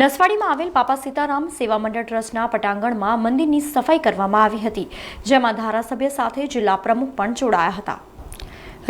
નસવાડીમાં આવેલ બાપા સીતારામ સેવા મંડળ ટ્રસ્ટના પટાંગણમાં મંદિરની સફાઈ કરવામાં આવી હતી, જેમાં ધારાસભ્ય સાથે જિલ્લા પ્રમુખ પણ જોડાયા હતા.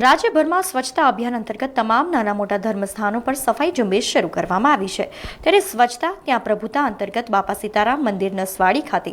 રાજ્યભરમાં સ્વચ્છતા અભિયાન અંતર્ગત તમામ નાના મોટા ધર્મસ્થાનો પર સફાઈ ઝુંબેશ શરૂ કરવામાં આવી છે. ત્યારે સ્વચ્છતા ત્યાં પ્રભુતા અંતર્ગત બાપા સીતારામ મંદિર નસવાડી ખાતે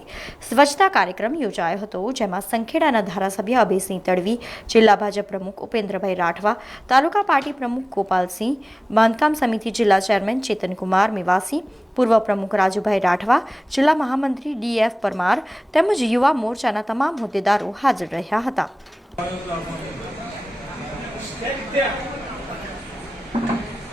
સ્વચ્છતા કાર્યક્રમ યોજાયો હતો, જેમાં સંખેડાના ધારાસભ્ય અભયસિંહ તડવી, જિલ્લા ભાજપ પ્રમુખ ઉપેન્દ્રભાઈ રાઠવા, તાલુકા પાર્ટી પ્રમુખ ગોપાલસિંહ, બાંધકામ સમિતિ જિલ્લા ચેરમેન ચેતનકુમાર મેવાસી, પૂર્વ પ્રમુખ રાજુભાઈ રાઠવા, જિલ્લા મહામંત્રી ડીએફ પરમાર તેમજ યુવા મોરચાના તમામ હોદ્દેદારો હાજર રહ્યા હતા.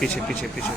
पीछे पीछे पीछे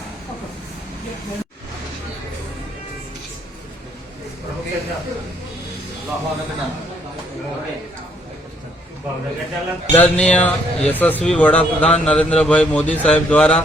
આદરણીય યશસ્વી વડાપ્રધાન નરેન્દ્રભાઈ મોદી સાહેબ દ્વારા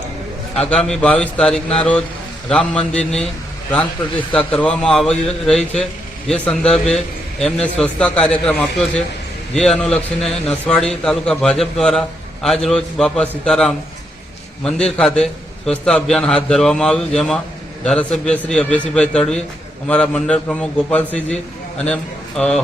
આગામી બાવીસ તારીખના રોજ રામ મંદિરની પ્રાંત પ્રતિષ્ઠા કરવામાં આવી રહી છે જે સંદર્ભે એમને સ્વચ્છતા કાર્યક્રમ આપ્યો છે, જે અનુલક્ષીને નસવાડી તાલુકા ભાજપ દ્વારા આજ રોજ બાપા સીતારામ મંદિર ખાતે સ્વચ્છતા અભિયાન હાથ ધરવામાં આવ્યું, જેમાં ધારાસભ્ય શ્રી અભયસિંહભાઈ તડવી, અમારા મંડળ પ્રમુખ ગોપાલસિંહજી અને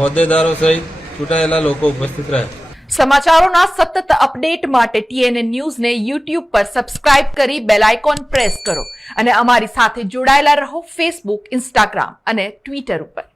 હોદ્દેદારો સહિત ચૂંટાયેલા લોકો ઉપસ્થિત રહ્યા સમાચારોના સતત અપડેટ માટે ટીએનએ ન્યૂઝને યુટ્યુબ પર સબસ્ક્રાઇબ કરી બેલ આઇકોન પ્રેસ કરો અને અમારી સાથે જોડાયેલા રહો ફેસબુક, ઇન્સ્ટાગ્રામ અને ટ્વિટર ઉપર.